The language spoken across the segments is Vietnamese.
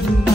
good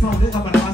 sound is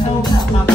help you my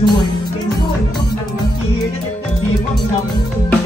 ruồi cánh ruồi không đằng kia đất đất đi quan trọng.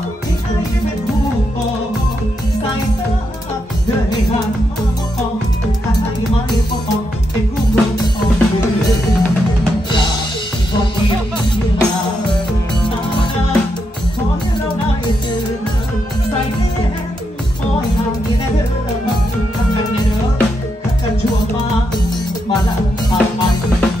甘く